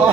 Oh.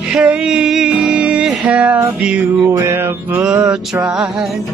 Hey, have you ever tried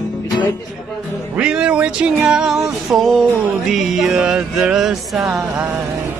really reaching out for the other side?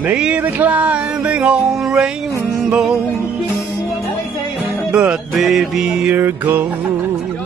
Maybe climbing on rainbows, but baby, you're gold.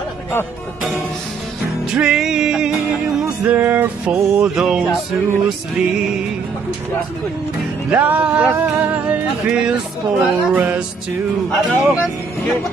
Dreams there for those who sleep. Life is for us to keep.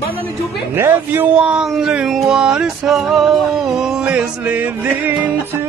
And if you're wondering what is all is living to,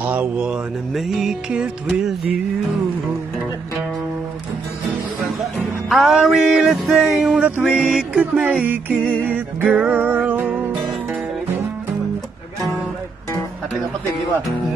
I wanna make it with you. I really think that we could make it, girl.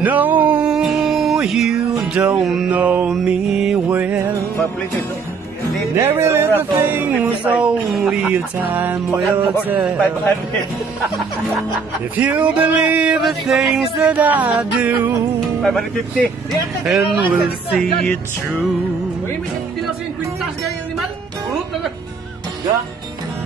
No, you don't know me well. Every little thing's only time will tell. If you believe the things that I do, 550. and we'll see it true.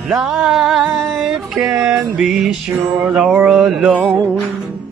Life can be short or alone.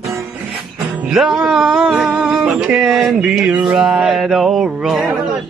Love can be right or wrong.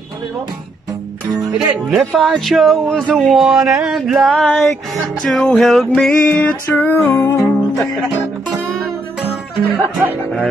And if I chose the one I'd like to help me through, I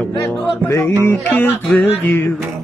wanna make it with you.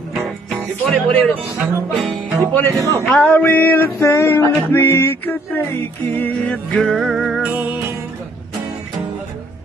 Di pone, di dipone. I really think that we could take it, girl.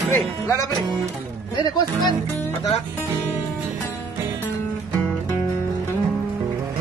Hey, lala pa rin. Hey, nakuha kan? Patala.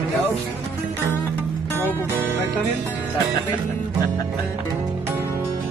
Ayaw. Mau po, vitamin?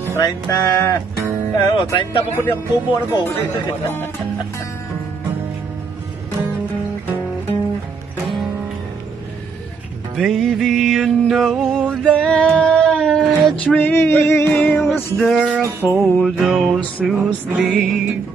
Trenta. Eh, oh, trenta pa po niya kumo. Baby, you know that dreams there are for those who sleep.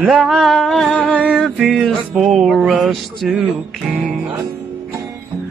Life is for us to keep.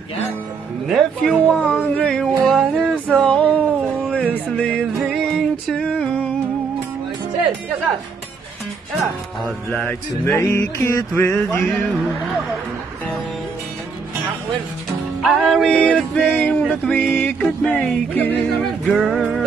And if you're wondering what is all is living to, I'd like to make it with you. I really think that we could make it, girl.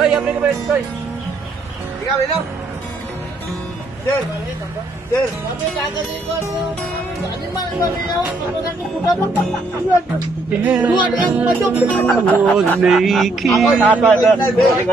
Ikaw, ikaw. Sir. Sir. I wanna make it.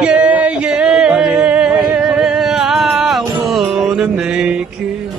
Yeah, yeah. I wanna make it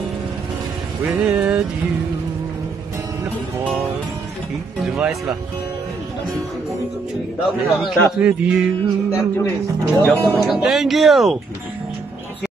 with you. You. Thank you.